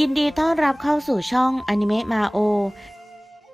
ยินดีต้อนรับเข้าสู่ช่องอนิเมะมาโอ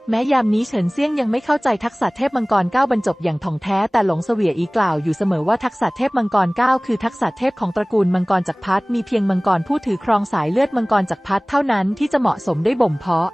แม้ยามนี้เฉินเซี่ยงยังไม่เข้าใจทักษะเทพมังกรเก้าบรรจบอย่างถ่องแท้แต่หลงเสวียอีกล่าวอยู่เสมอว่าทักษะเทพมังกรเก้าคือทักษะเทพของตระกูลมังกรจักรพรรดิมีเพียงมังกรผู้ถือครองสายเลือดมังกรจักรพรรดิเท่านั้นที่จะเหมาะสมได้บ่มเพาะ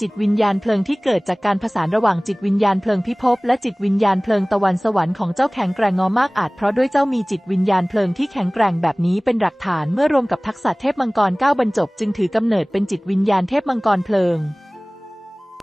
จิตวิญญาณเพลิงที่เกิดจากการผสานระหว่างจิตวิญญาณเพลิงพิภพและจิตวิญญาณเพลิงตะวันสวรรค์ของเจ้าแข็งแกร่งงอมากอาจเพราะด้วยเจ้ามีจิตวิญญาณเพลิงที่แข็งแกร่งแบบนี้เป็นหลักฐานเมื่อรวมกับทักษะเทพมังกรเก้าบรรจบ จึงถือกำเนิดเป็นจิตวิญญาณเทพมังกรเพลิง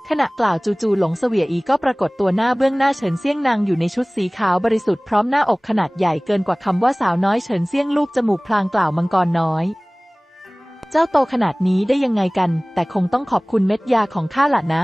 ขณะกล่าวจู่ๆหลงเสวียอีก็ปรากฏตัวหน้าเบื้องหน้าเฉินเซี่ยงนางอยู่ในชุดสีขาวบริสุทธิ์พร้อมหน้าอกขนาดใหญ่เกินกว่าคำว่าสาวน้อยเฉินเซี่ยงลูกจมูกพลางกล่าวมังกรน้อย เจ้าโตขนาดนี้ได้ยังไงกัน แต่คงต้องขอบคุณเม็ดยาของข้าละนะ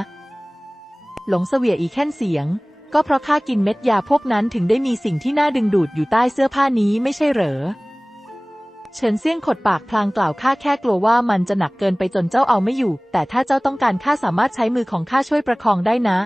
หลงเสวียอีแค่นเสียง ก็เพราะข้ากินเม็ดยาพวกนั้นถึงได้มีสิ่งที่น่าดึงดูดอยู่ใต้เสื้อผ้านี้ไม่ใช่เหรอ เฉินเซี่ยงขดปากพลางกล่าวข้าแค่กลัวว่ามันจะหนักเกินไปจนเจ้าเอาไม่อยู่ แต่ถ้าเจ้าต้องการข้าสามารถใช้มือของข้าช่วยประคองได้นะ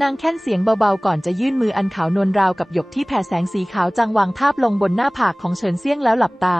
นางแค่นเสียงเบาๆ ก่อนจะยื่นมืออันขาวนวลราวกับหยกที่แผ่แสงสีขาวจางวางทาบลงบนหน้าผากของเฉินเซี่ยงแล้วหลับตา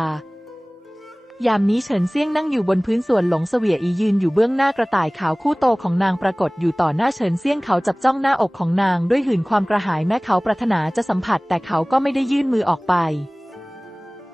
ยามนี้เฉินเซี่ยงนั่งอยู่บนพื้นส่วนหลงเสวียอียืนอยู่เบื้องหน้ากระต่ายขาวคู่โตของนางปรากฏอยู่ต่อหน้าเฉินเซี่ยงเขาจับจ้องหน้าอกของนางด้วยหื่นความกระหายแม้เขาปรารถนาจะสัมผัสแต่เขาก็ไม่ได้ยื่นมือออกไป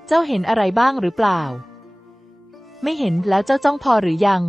เจ้าเห็นอะไรบ้างหรือเปล่า ไม่เห็นแล้วเจ้าจ้องพอหรือยัง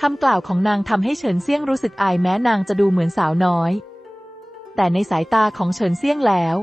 คำกล่าวของนางทำให้เฉินเซี่ยงรู้สึกอายแม้นางจะดูเหมือนสาวน้อย แต่ในสายตาของเฉินเซี่ยงแล้ว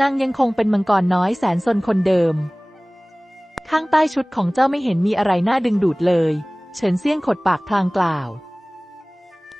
นางยังคงเป็นมังกรน้อยแสนสนคนเดิม ข้างใต้ชุดของเจ้าไม่เห็นมีอะไรน่าดึงดูดเลย เฉินเซี่ยงขดปากพลางกล่าว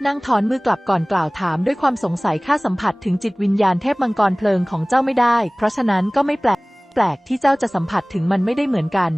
นางถอนมือกลับก่อนกล่าวถามด้วยความสงสัยข้าสัมผัสถึงจิตวิญญาณเทพมังกรเพลิงของเจ้าไม่ได้ เพราะฉะนั้นก็ไม่แปลกแปลกที่เจ้าจะสัมผัสถึงมันไม่ได้เหมือนกัน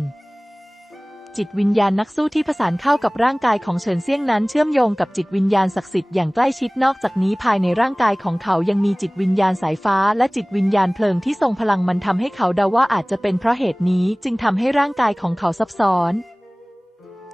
จิตวิญญาณนักสู้ที่ผสานเข้ากับร่างกายของเฉินเซี่ยงนั้นเชื่อมโยงกับจิตวิญญาณศักดิ์สิทธิ์อย่างใกล้ชิดนอกจากนี้ภายในร่างกายของเขายังมีจิตวิญญาณสายฟ้า และจิตวิญญาณเพลิงที่ทรงพลังมันทำให้เขาเดาว่าอาจจะเป็นเพราะเหตุนี้จึงทำให้ร่างกายของเขาซับซ้อน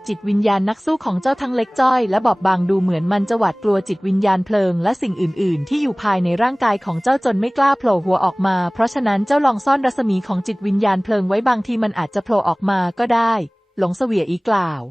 จิตวิญญาณนักสู้ของเจ้าทั้งเล็กจ้อย และบอบบางดูเหมือนมันจะหวาดกลัวจิตวิญญาณเพลิง และสิ่งอื่น ๆ ที่อยู่ภายในร่างกายของเจ้าจนไม่กล้าโผล่หัวออกมา เพราะฉะนั้นเจ้าลองซ่อนรัศมีของจิตวิญญาณเพลิงไว้บางทีมันอาจจะโผล่ออกมาก็ได้ หลงเสวียอีกล่าว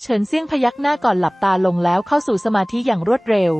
เฉินเซี่ยงพยักหน้าก่อนหลับตาลงแล้วเข้าสู่สมาธิอย่างรวดเร็ว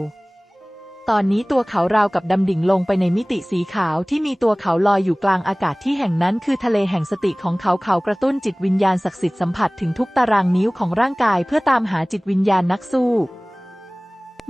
ตอนนี้ตัวเขาราวกับดำดิ่งลงไปในมิติสีขาวที่มีตัวเขาลอยอยู่กลางอากาศที่แห่งนั้นคือทะเลแห่งสติของเขาเขากระตุ้นจิตวิญญาณศักดิ์สิทธิ์สัมผัสถึงทุกตารางนิ้วของร่างกายเพื่อตามหาจิตวิญญาณนักสู้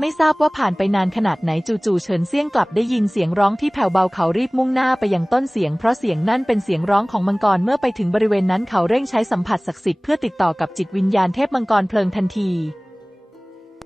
ไม่ทราบว่าผ่านไปนานขนาดไหนจู่ๆเฉินเซี่ยงกลับได้ยินเสียงร้องที่แผ่วเบาเขารีบมุ่งหน้าไปยังต้นเสียง เพราะเสียงนั่นเป็นเสียงร้องของมังกรเมื่อไปถึงบริเวณนั้นเขาเร่งใช้สัมผัสศักดิ์สิทธิ์เพื่อติดต่อกับจิตวิญญาณเทพมังกรเพลิงทันที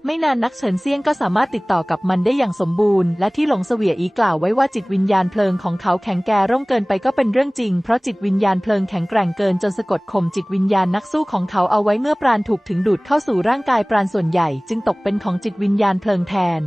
ไม่นานนักเฉินเซียงก็สามารถติดต่อกับมันได้อย่างสมบูรณ์ และที่หลงเสวียอีกล่าวไว้ว่าจิตวิญญาณเพลิงของเขาแข็งแกร่งเกินไปก็เป็นเรื่องจริง เพราะจิตวิญญาณเพลิงแข็งแกร่งเกินจนสะกดข่มจิตวิญญาณนักสู้ของเขาเอาไว้เมื่อปราณถูกถึงดูดเข้าสู่ร่างกายปราณส่วนใหญ่ จึงตกเป็นของจิตวิญญาณเพลิงแทน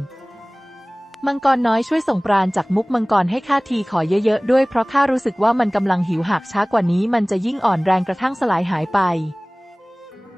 มังกรน้อยช่วยส่งปราณจากมุกมังกรให้ข้าทีขอเยอะๆด้วยเพราะข้ารู้สึกว่ามันกำลังหิวหากช้ากว่านี้มันจะยิ่งอ่อนแรงกระทั่งสลายหายไป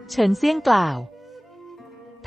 เฉินเซี่ยงกล่าว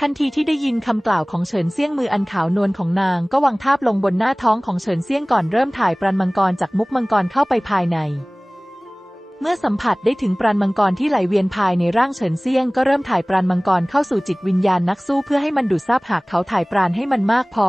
ทันทีที่ได้ยินคำกล่าวของเฉินเซี่ยงมืออันขาวนวลของนางก็วางทาบลงบนหน้าท้องของเฉินเซี่ยงก่อนเริ่มถ่ายปราณมังกรจากมุกมังกรเข้าไปภายใน เมื่อสัมผัสได้ถึงปราณมังกรที่ไหลเวียนภายในร่างเฉินเซี่ยงก็เริ่มถ่ายปราณมังกรเข้าสู่จิตวิญญาณนักสู้เพื่อให้มันดูดซับหากเขาถ่ายปราณให้มันมากพอ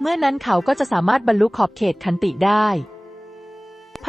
เมื่อนั้นเขาก็จะสามารถบรรลุขอบเขตขันติได้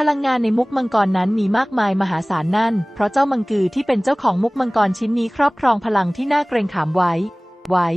พลังงานในมุกมังกรนั้นมีมากมายมหาศาลนั่น เพราะเจ้ามังกือที่เป็นเจ้าของมุกมังกรชิ้นนี้ครอบครองพลังที่น่าเกรงขามไว้ ไว้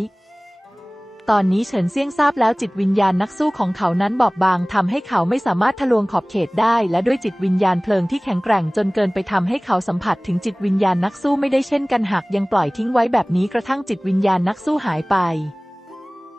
ตอนนี้เฉินเซี่ยงทราบแล้วจิตวิญญาณนักสู้ของเขานั้นบอบบางทำให้เขาไม่สามารถทะลวงขอบเขตได้ และด้วยจิตวิญญาณเพลิงที่แข็งแกร่งจนเกินไปทำให้เขาสัมผัสถึงจิตวิญญาณนักสู้ไม่ได้เช่นกันหากยังปล่อยทิ้งไว้แบบนี้กระทั่งจิตวิญญาณนักสู้หายไป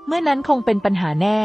เมื่อนั้นคงเป็นปัญหาแน่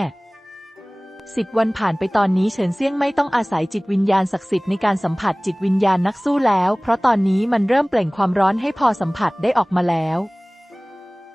สิบวันผ่านไปตอนนี้เฉินเซี่ยงไม่ต้องอาศัยจิตวิญญาณศักดิ์สิทธิ์ในการสัมผัสจิตวิญญาณนักสู้แล้ว เพราะตอนนี้มันเริ่มเปล่งความร้อนให้พอสัมผัสได้ออกมาแล้ว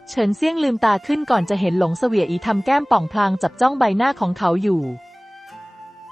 เฉินเซี่ยงลืมตาขึ้นก่อนจะเห็นหลงเสวียอีทำแก้มป่องพลางจับจ้องใบหน้าของเขาอยู่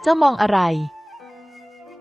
เจ้ามองอะไร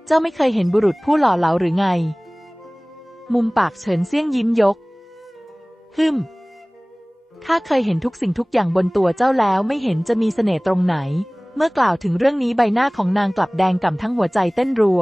เจ้าไม่เคยเห็นบุรุษผู้หล่อเหลาหรือไง มุมปากเฉินเซี่ยงยิ้มยก ฮึมข้าเคยเห็นทุกสิ่งทุกอย่างบนตัวเจ้าแล้วไม่เห็นจะมีเสน่ห์ตรงไหน เมื่อกล่าวถึงเรื่องนี้ใบหน้าของนางกลับแดงก่ำทั้งหัวใจเต้นรัว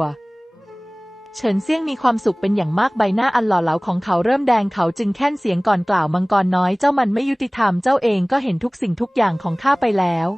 เฉินเซี่ยงมีความสุขเป็นอย่างมากใบหน้าอันหล่อเหลาของเขาเริ่มแดงเขาจึงแค่นเสียงก่อนกล่าวมังกรน้อยเจ้ามันไม่ยุติธรรมเจ้าเองก็เห็นทุกสิ่งทุกอย่างของข้าไปแล้ว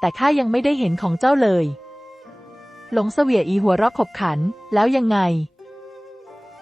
แต่ข้ายังไม่ได้เห็นของเจ้าเลย หลงเสวียอีหัวเราะขบขัน แล้วยังไง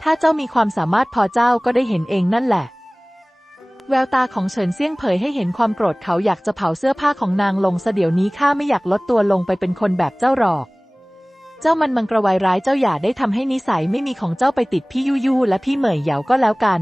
ถ้าเจ้ามีความสามารถพอเจ้าก็ได้เห็นเองนั่นแหละ แววตาของเฉินเซี่ยงเผยให้เห็นความโกรธเขาอยากจะเผาเสื้อผ้าของนางลงซะเดี๋ยวนี้ข้าไม่อยากลดตัวลงไปเป็นคนแบบเจ้าหรอก เจ้ามันมังกรวายร้ายเจ้าอย่าได้ทำให้นิสัยไม่มีของเจ้าไปติดพี่ยู่ยู่และพี่เหมยเหยาก็แล้วกัน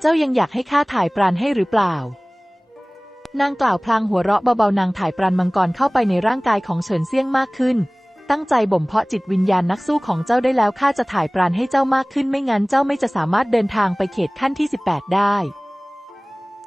เจ้ายังอยากให้ข้าถ่ายปรานให้หรือเปล่า นางกล่าวพลางหัวเราะเบาๆนางถ่ายปรานมังกรเข้าไปในร่างกายของเฉินเซี่ยงมากขึ้น ตั้งใจบ่มเพาะจิตวิญญาณนักสู้ของเจ้าได้แล้วข้าจะถ่ายปรานให้เจ้ามากขึ้นไม่งั้นเจ้าไม่จะสามารถเดินทางไปเขตขั้นที่ 18 ได้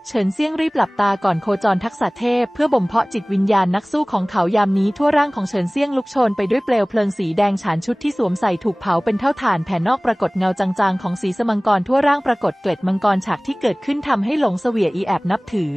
เฉินเซี่ยงรีบหลับตาก่อนโคจรทักษะเทพเพื่อบ่มเพาะจิตวิญญาณนักสู้ของเขายามนี้ทั่วร่างของเฉินเซี่ยงลุกโชนไปด้วยเปลวเพลิงสีแดงฉานชุดที่สวมใส่ถูกเผาเป็นเท่าฐานแผ่นนอกปรากฏเงาจางๆของสีสมังกรทั่วร่างปรากฏเกล็ดมังกรฉากที่เกิดขึ้นทำให้หลงเสวียอีแอบนับถือ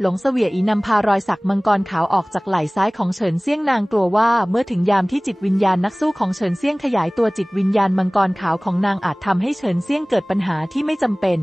หลงเสวียอีนำพารอยสักมังกรขาวออกจากไหล่ซ้ายของเฉินเซี่ยงนางกลัวว่าเมื่อถึงยามที่จิตวิญญาณนักสู้ของเฉินเซี่ยงขยายตัวจิตวิญญาณมังกรขาวของนางอาจทำให้เฉินเซี่ยงเกิดปัญหาที่ไม่จำเป็น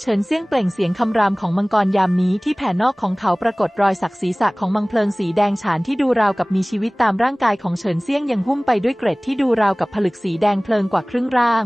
เฉินเซี่ยงเปล่งเสียงคำรามของมังกรยามนี้ที่แผ่นนอกของเขาปรากฏรอยสักศีรษะของมังเพลิงสีแดงฉานที่ดูราวกับมีชีวิตตามร่างกายของเฉินเซี่ยงยังหุ้มไปด้วยเกร็ดที่ดูราวกับผลึกสีแดงเพลิงกว่าครึ่งร่าง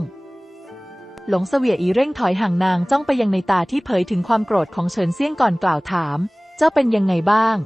หลงเสวียอีเร่งถอยห่างนางจ้องไปยังในตาที่เผยถึงความโกรธของเฉินเซี่ยงก่อนกล่าวถาม เจ้าเป็นยังไงบ้าง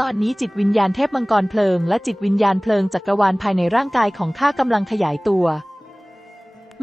ตอนนี้จิตวิญญาณเทพมังกรเพลิงและจิตวิญญาณเพลิงจักรวาลภายในร่างกายของข้ากำลังขยายตัว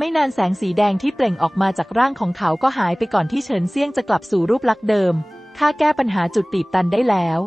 ไม่นานแสงสีแดงที่เปล่งออกมาจากร่างของเขาก็หายไปก่อนที่เฉินเซี่ยงจะกลับสู่รูปลักษณ์เดิม ข้าแก้ปัญหาจุดตีบตันได้แล้ว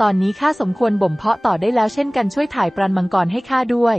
ตอนนี้ข้าสมควรบ่มเพาะต่อได้แล้วเช่นกันช่วยถ่ายปรันมังกรให้ข้าด้วย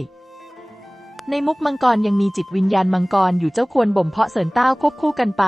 ในมุกมังกรยังมีจิตวิญญาณมังกรอยู่เจ้าควรบ่มเพาะเสริญเต้าควบคู่กันไป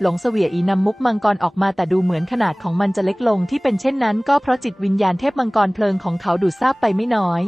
หลงเสวียอีนำมุกมังกรออกมาแต่ดูเหมือนขนาดของมันจะเล็กลงที่เป็นเช่นนั้นก็เพราะจิตวิญญาณเทพมังกรเพลิงของเขาดูดซาบไปไม่น้อย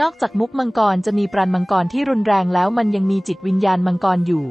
นอกจากมุกมังกรจะมีปราณมังกรที่รุนแรงแล้วมันยังมีจิตวิญญาณมังกรอยู่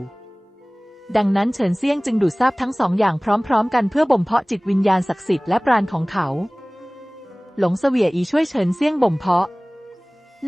ดังนั้นเฉินเซี่ยงจึงดูดซาบทั้งสองอย่างพร้อมๆ กันเพื่อบ่มเพาะจิตวิญญาณศักดิ์สิทธิ์และปราณของเขา หลงเสวียอีช่วยเฉินเซี่ยงบ่มเพาะ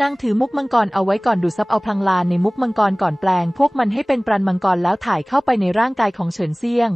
นางถือมุกมังกรเอาไว้ก่อนดูดซับเอาพลังลานในมุกมังกรก่อนแปลง พวกมันให้เป็นปราณมังกรแล้วถ่ายเข้าไปในร่างกายของเฉินเซี่ยง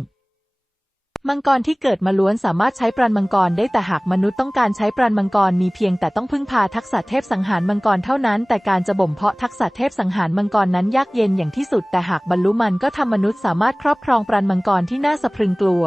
มังกรที่เกิดมาล้วนสามารถใช้ปราณมังกรได้แต่หากมนุษย์ต้องการใช้ปราณมังกรมีเพียงแต่ต้องพึ่งพาทักษะเทพสังหารมังกรเท่านั้น แต่การจะบ่มเพาะทักษะเทพสังหารมังกรนั้นยากเย็นอย่างที่สุด แต่หากบรรลุมันก็ทำมนุษย์สามารถครอบครองปราณมังกรที่น่าสะพรึงกลัว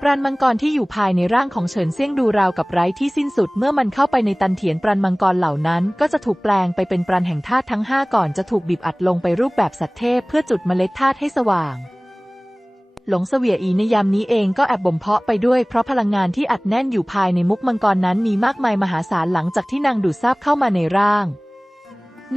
ปราณมังกรที่อยู่ภายในร่างของเฉินเซี่ยงดูราวกับไร้ที่สิ้นสุด เมื่อมันเข้าไปในตันเถียนปราณมังกรเหล่านั้น ก็จะถูกแปลงไปเป็นปราณแห่งธาตุทั้งห้าก่อนจะถูกบีบอัดลงไปรูปแบบสัตว์เทพเพื่อจุดเมล็ดธาตุให้สว่าง หลงเสวียอีในยามนี้เองก็แอบบ่มเพาะไปด้วยเพราะพลังงานที่อัดแน่นอยู่ภายในมุกมังกรนั้นมีมากมายมหาศาลหลังจากที่นางดูดซาบเข้ามาในร่าง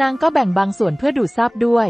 นางก็แบ่งบางส่วนเพื่อดูดซาบด้วย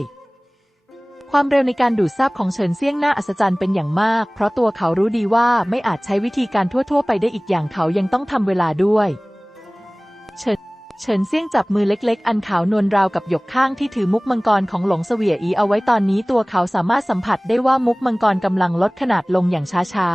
ความเร็วในการดูดซาบของเฉินเซี่ยงน่าอัศจรรย์เป็นอย่างมาก เพราะตัวเขารู้ดีว่าไม่อาจใช้วิธีการทั่วๆ ไปได้อีกอย่างเขายังต้องทำเวลาด้วย เฉิน เฉินเซี่ยงจับมือเล็กๆ อันขาวนวลราวกับหยกข้างที่ถือมุกมังกรของหลงเสวียอีเอาไว้ตอนนี้ตัวเขาสามารถสัมผัสได้ว่ามุกมังกรกำลังลดขนาดลงอย่างช้า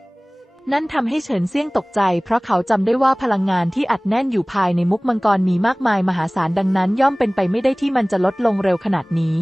ๆ นั่นทำให้เฉินเซี่ยงตกใจ เพราะเขาจำได้ว่าพลังงานที่อัดแน่นอยู่ภายในมุกมังกรมีมากมายมหาศาลดังนั้น ย่อมเป็นไปไม่ได้ที่มันจะลดลงเร็วขนาดนี้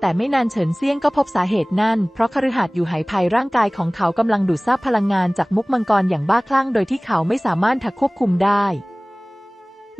แต่ไม่นานเฉินเซี่ยงก็พบสาเหตุนั่น เพราะคฤหัสถ์อยู่ไหภายร่างกายของเขากำลังดูดซับพลังงานจากมุกมังกรอย่างบ้าคลั่ง โดยที่เขาไม่สามารถถักควบคุมได้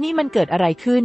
นี่มันเกิดอะไรขึ้น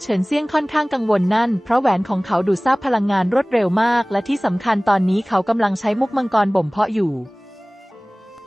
เฉินเซี่ยงค่อนข้างกังวลนั่น เพราะแหวนของเขาดูดซาบพลังงานรวดเร็วมาก และที่สำคัญตอนนี้เขากำลังใช้มุกมังกรบ่มเพาะอยู่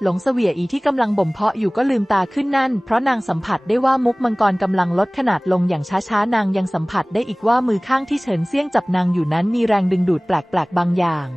หลงเสวียอีที่กำลังบ่มเพาะอยู่ก็ลืมตาขึ้นนั่น เพราะนางสัมผัสได้ว่ามุกมังกรกำลังลดขนาดลงอย่างช้าๆ นางยังสัมผัสได้อีกว่ามือข้างที่เฉินเซี่ยงจับนางอยู่นั้นมีแรงดึงดูดแปลกๆ บางอย่าง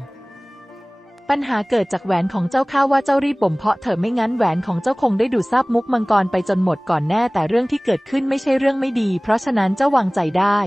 ปัญหาเกิดจากแหวนของเจ้าข้าว่าเจ้ารีบบ่มเพาะเถอะไม่งั้นแหวนของเจ้าคงได้ดูดซาบมุกมังกรไปจนหมดก่อนแน่แต่เรื่องที่เกิดขึ้นไม่ใช่เรื่องไม่ดี เพราะฉะนั้นเจ้าวางใจได้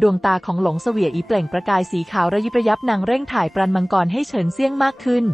ดวงตาของหลงเสวียอีเปล่งประกายสีขาวระยิบระยับนางเร่งถ่ายปรันมังกรให้เฉินเซี่ยงมากขึ้น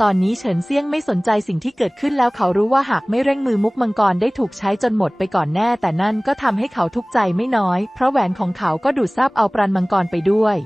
ตอนนี้เฉินเซี่ยงไม่สนใจสิ่งที่เกิดขึ้นแล้วเขารู้ว่าหากไม่เร่งมือมุกมังกรได้ถูกใช้จนหมดไปก่อนแน่ แต่นั่นก็ทำให้เขาทุกข์ใจไม่น้อย เพราะแหวนของเขาก็ดูดซาบเอาปรันมังกรไปด้วย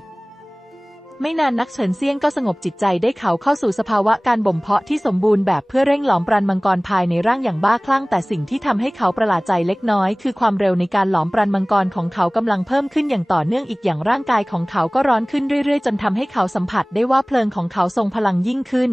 ไม่นานนักเฉินเซียงก็สงบจิตใจได้เขาเข้าสู่สภาวะการบ่มเพาะที่สมบูรณ์แบบเพื่อเร่งหลอมปราณมังกรภายในร่างอย่างบ้าคลั่ง แต่สิ่งที่ทำให้เขาประหลาดใจเล็กน้อย คือความเร็วในการหลอมปราณมังกรของเขากำลังเพิ่มขึ้นอย่างต่อเนื่องอีกอย่างร่างกายของเขาก็ร้อนขึ้นเรื่อยๆ จนทำให้เขาสัมผัสได้ว่าเพลิงของเขาทรงพลังยิ่งขึ้น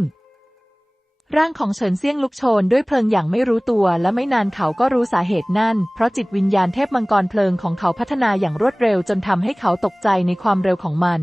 ร่างของเฉินเซี่ยงลุกโชนด้วยเพลิงอย่างไม่รู้ตัว และไม่นานเขาก็รู้สาเหตุนั่น เพราะจิตวิญญาณเทพมังกรเพลิงของเขาพัฒนาอย่างรวดเร็วจนทำให้เขาตกใจในความเร็วของมัน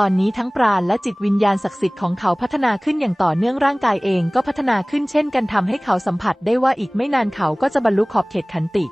ตอนนี้ทั้งปราณและจิตวิญญาณศักดิ์สิทธิ์ของเขาพัฒนาขึ้นอย่างต่อเนื่องร่างกายเองก็พัฒนาขึ้นเช่นกันทำให้เขาสัมผัสได้ว่าอีกไม่นานเขาก็จะบรรลุขอบเขตขันติ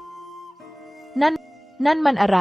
นั่น นั่นมันอะไร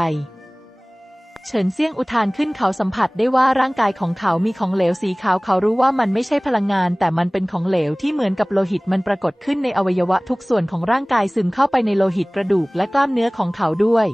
เฉินเซี่ยงอุทานขึ้นเขาสัมผัสได้ว่าร่างกายของเขามีของเหลวสีขาวเขารู้ว่ามันไม่ใช่พลังงาน แต่มันเป็นของเหลวที่เหมือนกับโลหิตมันปรากฏขึ้นในอวัยวะทุกส่วนของร่างกายซึมเข้าไปในโลหิตกระดูกและกล้ามเนื้อของเขาด้วย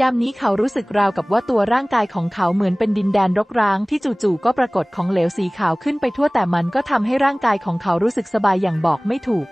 ยามนี้เขารู้สึกราวกับว่าตัวร่างกายของเขาเหมือนเป็นดินแดนรกร้างที่จู่ๆก็ปรากฏของเหลวสีขาวขึ้นไปทั่วแต่มันก็ทำให้ร่างกายของเขารู้สึกสบายอย่างบอกไม่ถูก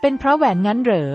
เป็นเพราะแหวนงั้นเหรอ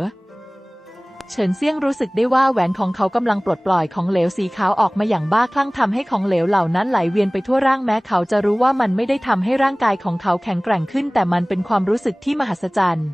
เฉินเซี่ยงรู้สึกได้ว่าแหวนของเขากำลังปลดปล่อยของเหลวสีขาวออกมาอย่างบ้าคลั่งทำให้ของเหลวเหล่านั้นไหลเวียนไปทั่วร่างแม้เขาจะรู้ว่ามันไม่ได้ทำให้ร่างกายของเขาแข็งแกร่งขึ้น แต่มันเป็นความรู้สึกที่มหัศจรรย์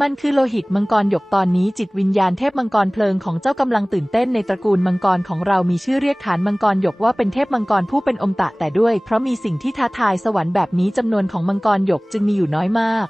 มันคือโลหิตมังกรหยกตอนนี้จิตวิญญาณเทพมังกรเพลิงของเจ้ากำลังตื่นเต้นในตระกูลมังกรของเรามีชื่อเรียกขานมังกรหยกว่าเป็นเทพมังกรผู้เป็นอมตะแต่ด้วย เพราะมีสิ่งที่ท้าทายสวรรค์แบบนี้จำนวนของมังกรหยกจึงมีอยู่น้อยมาก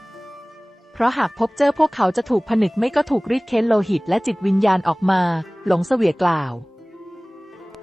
เพราะหากพบเจอพวกเขาจะถูกผนึกไม่ก็ถูกรีดเค้นโลหิตและจิตวิญญาณออกมา หลงเสวียกล่าว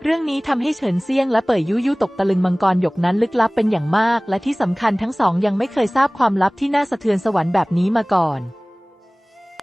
เรื่องนี้ทำให้เฉินเซียงและเป่ยยุยุตกตะลึงมังกรหยกนั้นลึกลับเป็นอย่างมาก และที่สำคัญทั้งสองยังไม่เคยทราบความลับที่น่าสะเทือนสวรรค์แบบนี้มาก่อน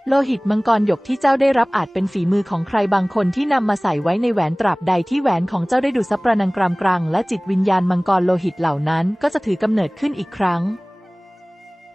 โลหิตมังกรหยกที่เจ้าได้รับอาจเป็นฝีมือของใครบางคนที่นำมาใส่ไว้ในแหวนตราบใดที่แหวนของเจ้าได้ดูดซับประนังกรามกรังและจิตวิญญาณมังกรโลหิตเหล่านั้นก็จะถือกำเนิดขึ้นอีกครั้ง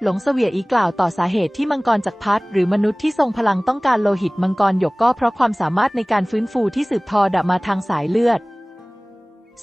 หลงเสวียอีกล่าวต่อสาเหตุที่มังกรจักรพรรดิหรือมนุษย์ที่ทรงพลังต้องการโลหิตมังกรหยกก็เพราะความสามารถในการฟื้นฟูที่สืบทอดมาทางสายเลือด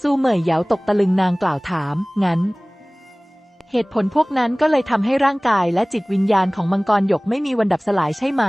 ซูเหมยเหยาตกตะลึงนางกล่าวถาม งั้น เหตุผลพวกนั้นก็เลยทำให้ร่างกายและจิตวิญญาณของมังกรหยกไม่มีวันดับสลายใช่ไหม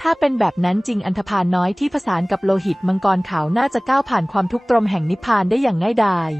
ถ้าเป็นแบบนั้นจริงอันธพาลน้อยที่ผสานกับโลหิตมังกรขาวน่าจะก้าวผ่านความทุกข์ตรมแห่งนิพพานได้อย่างง่ายดาย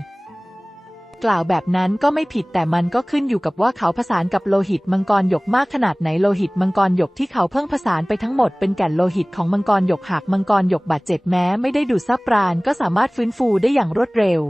กล่าวแบบนั้นก็ไม่ผิดแต่มันก็ขึ้นอยู่กับว่าเขาผสานกับโลหิตมังกรหยกมากขนาดไหนโลหิตมังกรหยกที่เขาเพิ่งผสานไปทั้งหมดเป็นแก่นโลหิตของมังกรหยกหากมังกรหยกบาดเจ็บแม้ไม่ได้ดูดซับปราณก็สามารถฟื้นฟูได้อย่างรวดเร็ว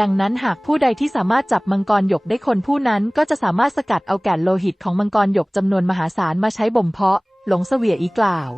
ดังนั้นหากผู้ใดที่สามารถจับมังกรหยกได้คนผู้นั้นก็จะสามารถสกัดเอาแก่นโลหิตของมังกรหยกจำนวนมหาศาลมาใช้บ่มเพาะ หลงเสวียอีกล่าว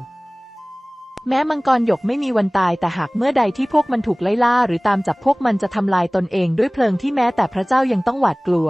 แม้มังกรหยกไม่มีวันตายแต่หากเมื่อใดที่พวกมันถูกไล่ล่าหรือตามจับพวกมันจะทำลายตนเองด้วยเพลิงที่แม้แต่พระเจ้ายังต้องหวาดกลัว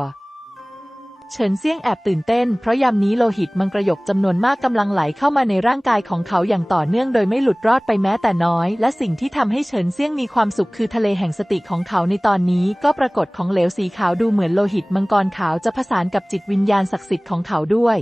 เฉินเซี่ยงแอบตื่นเต้น เพราะยามนี้โลหิตมังกรหยกจำนวนมากกำลังไหลเข้ามาในร่างกายของเขาอย่างต่อเนื่องโดยไม่หลุดรอดไปแม้แต่น้อย และสิ่งที่ทำให้เฉินเซี่ยงมีความสุขคือทะเลแห่งสติของเขาในตอนนี้ ก็ปรากฏของเหลวสีขาวดูเหมือนโลหิตมังกรขาวจะผสานกับจิตวิญญาณศักดิ์สิทธิ์ของเขาด้วย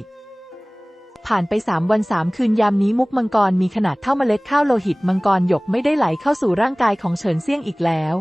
ผ่านไปสามวันสามคืนยามนี้มุกมังกรมีขนาดเท่าเมล็ดข้าวโลหิตมังกรหยกไม่ได้ไหลเข้าสู่ร่างกายของเฉินเซี่ยงอีกแล้ว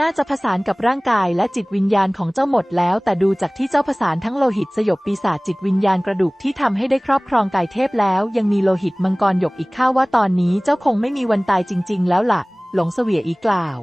น่าจะผสานกับร่างกายและจิตวิญญาณของเจ้าหมดแล้ว แต่ดูจากที่เจ้าผสานทั้งโลหิตสยบปีศาจจิตวิญญาณกระดูกที่ทำให้ได้ครอบครองกายเทพแล้ว ยังมีโลหิตมังกรหยกอีกข้าว่าตอนนี้เจ้าคงไม่มีวันตายจริง ๆ แล้วล่ะ หลงเสวียอีกล่าว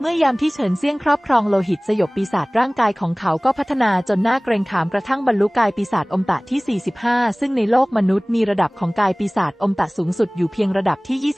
เมื่อยามที่เฉินเซี่ยงครอบครองโลหิตสยบปีศาจร่างกายของเขาก็พัฒนาจนหน่าเกรงขามกระทั่งบรรลุกายปีศาจอมตะที่ 45 ซึ่งในโลกมนุษย์มีระดับของกายปีศาจอมตะสูงสุดอยู่เพียงระดับที่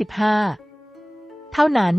25 เท่านั้น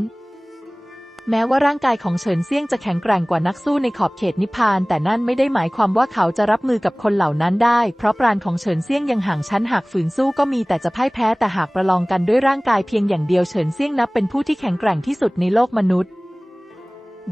แม้ว่าร่างกายของเฉินเซี่ยงจะแข็งแกร่งกว่านักสู้ในขอบเขตนิพพาน แต่นั่นไม่ได้หมายความว่าเขาจะรับมือกับคนเหล่านั้นได้ เพราะปราณของเฉินเซี่ยงยังห่างชั้นหากฝืนสู้ก็มีแต่จะพ่ายแพ้แต่หากประลองกันด้วยร่างกายเพียงอย่างเดียวเฉินเซี่ยงนับเป็นผู้ที่แข็งแกร่งที่สุดในโลกมนุษย์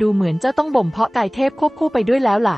ดูเหมือนจ้าต้องบ่มเพาะกายเทพควบคู่ไปด้วยแล้วล่ะ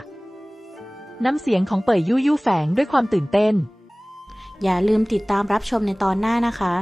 น้ำเสียงของเป่ยยู่ยู่แฝงด้วยความตื่นเต้น อย่าลืมติดตามรับชมในตอนหน้านะคะ